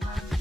Bye.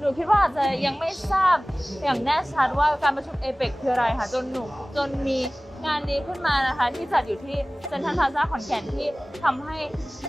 หนูคิดว่าอาจจะยังไม่ทราบอย่างแน่ชัดว่าการประชุมเอเปกคืออะไรค่ะ จนหนูจนมีงานนี้ขึ้นมานะคะ ที่จัดอยู่ที่เซ็นทรัลพลาซ่าขอนแก่นที่ทำให้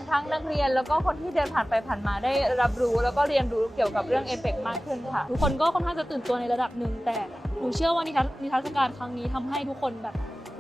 ทั้งนักเรียน แล้วก็คนที่เดินผ่านไปผ่านมาได้รับรู้ แล้วก็เรียนรู้เกี่ยวกับเรื่องเอเปกมากขึ้นค่ะทุกคนก็ค่อนข้างจะตื่นตัวในระดับหนึ่งแต่หนูเชื่อว่านิทรรศการครั้งนี้ทำให้ทุกคนแบบ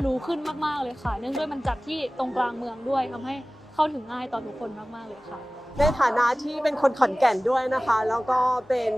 รู้ขึ้นมากๆเลยค่ะ เนื่องด้วยมันจัดที่ตรงกลางเมืองด้วยทำให้ เข้าถึงง่ายต่อทุกคนมาก ๆ เลยค่ะ ในฐานะที่เป็นคนขอนแก่นด้วยนะคะ แล้วก็เป็น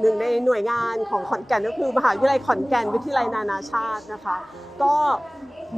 หนึ่งในหน่วยงานของขอนแก่นก็คือมหาวิทยาลัยขอนแก่นวิทยาลัยนานาชาตินะคะ ก็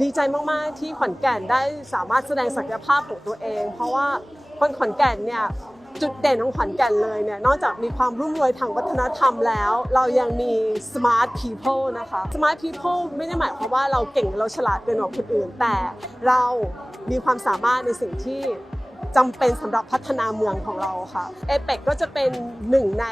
ดีใจมาก ๆ ที่ขอนแก่นได้สามารถแสดงศักยภาพของตัวเอง เพราะว่าคนขอนแก่นเนี่ยจุดเด่นของขอนแก่นเลยเนี่ยนอกจากมีความรุ่มรวยทางวัฒนธรรมแล้ว เรายังมี smart people นะคะ smart people ไม่ได้หมายความว่าเราเก่งเราฉลาดเกินกว่าคนอื่น แต่เรา มีความสามารถในสิ่งที่จำเป็นสำหรับพัฒนาเมืองของเราค่ะเอเปกก็จะเป็นหนึ่งใน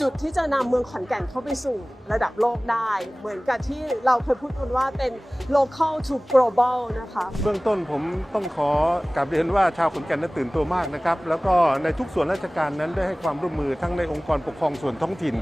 จุดที่จะนำเมืองขอนแก่นเข้าไปสู่ระดับโลกได้ เหมือนกับที่เราเคยพูดกันว่าเป็น local to global นะคะเบื้องต้นผมต้องขอกราบเรียนว่าชาวขอนแก่นนั้นตื่นตัวมากนะครับ แล้วก็ในทุกส่วนราชการนั้นได้ให้ความร่วมมือทั้งในองค์กรปกครองส่วนท้องถิ่น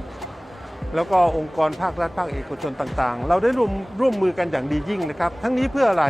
แล้วก็องค์กรภาครัฐภาคเอกชนต่างๆ เราได้ร่วมร่วมมือกันอย่างดียิ่งนะครับ ทั้งนี้เพื่ออะไร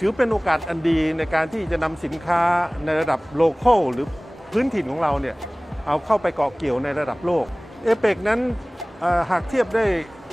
ถือเป็นโอกาสอันดีในการที่จะนำสินค้าในระดับโลเคอลหรือพื้นถิ่นของเราเนี่ยเอาเข้าไปเกาะเกี่ยวในระดับโลกเอเปกนั้นหากเทียบได้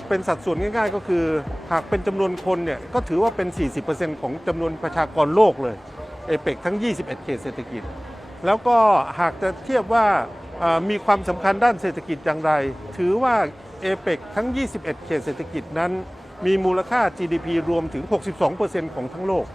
เป็นสัดส่วนง่ายๆ ก็คือ หากเป็นจำนวนคนเนี่ยก็ถือว่าเป็น 40%ของจำนวนประชากรโลกเลยเอเปกทั้ง 21 เขตเศรษฐกิจ แล้วก็หากจะเทียบว่ามีความสำคัญด้านเศรษฐกิจอย่างไร ถือว่าเอเปกทั้ง 21 เขตเศรษฐกิจนั้น มีมูลค่า GDP รวมถึง 62%ของทั้งโลก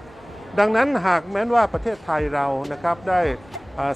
ดังนั้นหากแม้นว่าประเทศไทยเรานะครับได้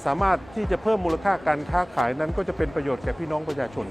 สามารถที่จะเพิ่มมูลค่าการค้าขายนั้นก็จะเป็นประโยชน์แก่พี่น้องประชาชน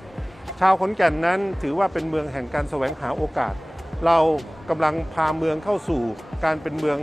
ชาวขอนแก่นนั้นถือว่าเป็นเมืองแห่งการแสวงหาโอกาส เรากำลังพาเมืองเข้าสู่การเป็นเมือง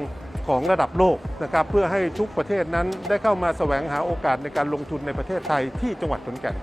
ของระดับโลกนะครับเพื่อให้ทุกประเทศนั้นได้เข้ามาแสวงหาโอกาสในการลงทุนในประเทศไทยที่จังหวัดขอนแก่น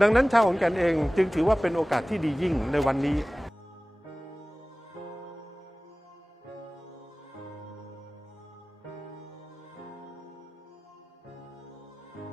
ดังนั้นชาวขอนแก่นเองจึงถือว่าเป็นโอกาสที่ดียิ่งในวันนี้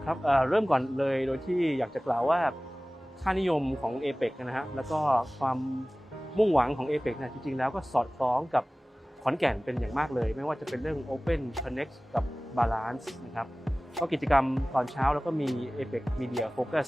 ครับเเริ่มก่อนเลยโดยที่อยากจะกล่าวว่าค่านิยมของเอเปกนะฮะแล้วก็ความมุ่งหวังของเอเปกนะจริงๆ แล้วก็สอดคล้องกับขอนแก่นเป็นอย่างมากเลย ไม่ว่าจะเป็นเรื่อง Open Connect กับ Balance นะครับก็กิจกรรมตอนเช้าแล้วก็มี APEC Media Focus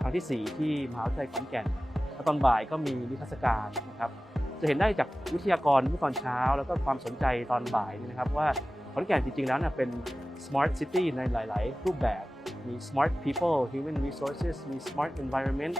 ครั้งที่ 4 ที่มหาวิทยาลัยขอนแก่นแล้วตอนบ่ายก็มีนิทรรศการนะครับจะเห็นได้จากวิทยากรเมื่อตอนเช้า แล้วก็ความสนใจตอนบ่ายนี่นะครับว่าขอนแก่นจริงๆแล้วนะเป็น smart city ในหลาย ๆ รูปแบบ มี smart people human resources มี smart environment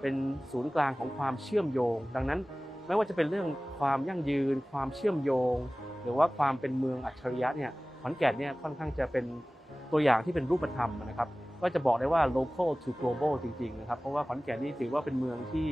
เป็นศูนย์กลางของความเชื่อมโยง ดังนั้นไม่ว่าจะเป็นเรื่องความยั่งยืน ความเชื่อมโยง หรือว่าความเป็นเมืองอัจฉริยะเนี่ยขอนแก่นเนี่ยค่อนข้างจะเป็นตัวอย่างที่เป็นรูปธรรมนะครับ ก็จะบอกได้ว่า local to global จริงๆนะครับ เพราะว่าขอนแก่นนี่ถือว่าเป็นเมืองที่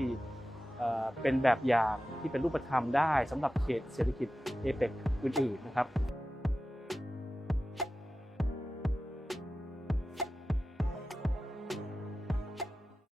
เป็นแบบอย่างที่เป็นรูปธรรมได้สำหรับเขตเศรษฐกิจเอเปกอื่นๆนะครับ